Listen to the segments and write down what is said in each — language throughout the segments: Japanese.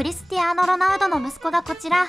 クリスティアーノ・ロナウドの息子がこちら。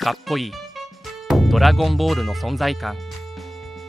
かっこいい。ドラゴンボールの存在感。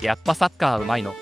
やっぱサッカーうまいの。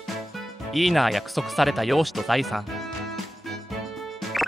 いいな約束された容姿と財産。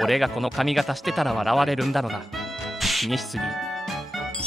俺がこの髪型してたら笑われるんだろな。気にしすぎ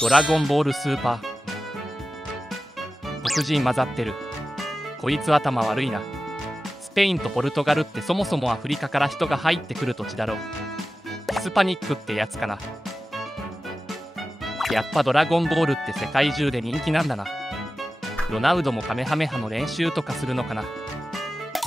ドラゴンボールスーパー。黒人混ざってる。こいつ頭悪いな。スペインとポルトガルってそもそもアフリカから人が入ってくる土地だろ。ヒスパニックってやつかな。やっぱドラゴンボールって世界中で人気なんだな。ロナウドもカメハメハの練習とかするのかな。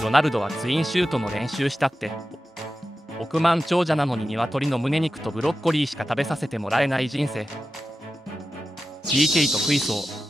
ロナルドはツインシュートの練習したって。億万長者なのに鶏の胸肉とブロッコリーしか食べさせてもらえない人生。GK とクイソー。